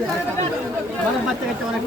অনেক বাচ্চা গেছে অনেক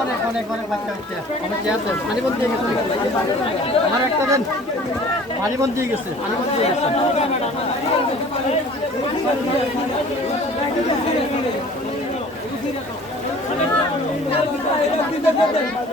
অনেক অনেক অনেক বাচ্চা গেছে আছে পানি দিয়ে গেছে আমার একটা দেন পানি বন্ধ দিয়ে গেছে পানি বন্ধ দিয়ে গেছে আচ্ছা একটা পানি দেন একটা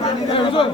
পানি দেন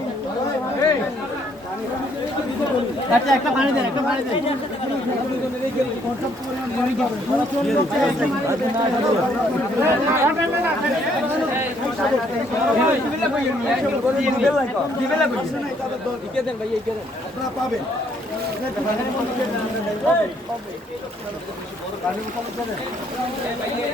আপনারা পাবেন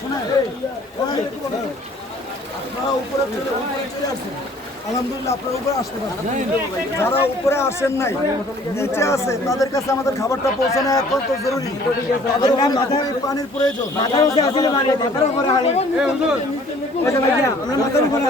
শোনেন। এই, আপনারা উপরে চলে উপরে চলে আসেন। আলহামদুলিল্লাহ আপনার উপরে আসতে পারছেন যারা উপরে আসেন নাই নিচে আছে তাদের কাছে আমাদের খাবারটা পৌঁছানো অত্যন্ত জরুরি। তাদের মাথায় পানির প্রয়োজন। তারপরে আমি মাথার উপরে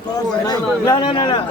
না হ্যাঁ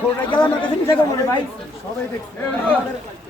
পুরো একটা মাথায় ছিঁড়ে গেছে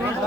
আমরা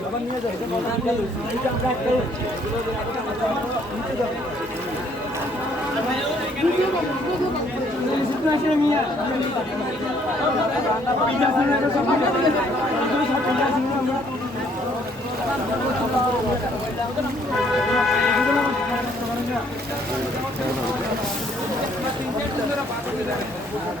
Thank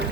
you.